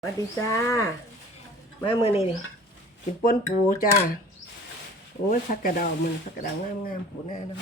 สวัสดีจ้ามาเมื่อนี้นี่กินป่นปูจ้าโอ้ยผักกระเดามันผักกระเดางามงามๆปูหน้าเนาะ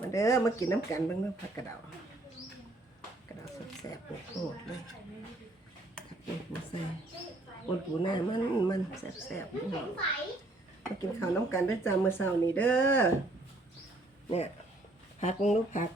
มาเด้อมากินน้ำกันบ้างเนาะผักกระเดากระเดาแซ่บๆเลยโอ้เลยผักปูมาใส่ป่นปูหน้ามันมันแซ่บๆมากินข้าวน้ำกันเด้อจ้าเมื้อเช้านี้เด้อเนี่ยผักมึงลูกผัก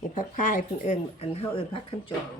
นี่ผักพายเพิ่นเอิ้นอันเฮาเอิ้นผักขั้นจอง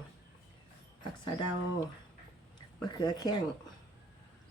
ผักสะเดามะเขือแข้ง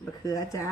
มะเขือจ้า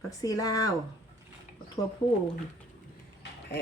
ผักซีลาวผักทั่วผู้เอ้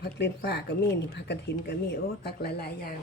ผักเลียนฟ้าก็มีนี่ผักกระถินก็มีโอ้ผักหลายๆอย่าง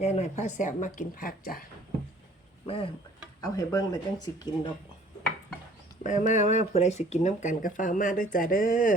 ยายหน่อยผ้าแสบมากินผักจ้ะมาเอาให้เบิ้งแล้วจังสิกินดอกมามามาผู้ใดสิกินน้ำกันก็ฟ้ากมาด้วยจ้าเด้อ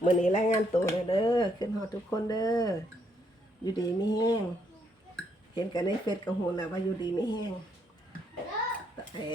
เมื่อนี้รายงานตัวเลยเด้อขึ้นฮอดทุกคนเด้ออยู่ดีไม่แห้ง เห็นกันในเฟซก็หูแล้วว่าอยู่ดีไม่แห้งเอ่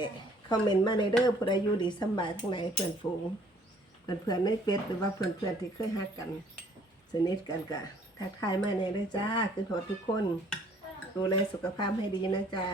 คอมเมนต์มาในเด้อผู้ใดอยู่ดีสบายทั้งไหนเพื่อนฝูงเพื่อนเพื่อนในเฟซหรือว่าเพื่อนเพื่อนที่เคยหักกันสนิทกันกะทักทายมาในเด้อจ้าขึ้นหอดทุกคน ดูแลสุขภาพให้ดีนะจ๊ะ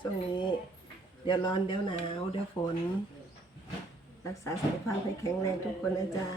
ช่วงนี้ เดี๋ยวร้อนเดี๋ยวหนาวเดี๋ยวฝน รักษาสุขภาพให้แข็งแรงทุกคนนะจ๊ะ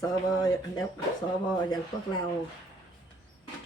สบแล้วสบอย่างพวกเรา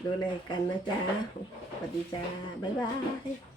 ดูแลกันนะจ๊ะสวัสดีจ้าบ๊ายบาย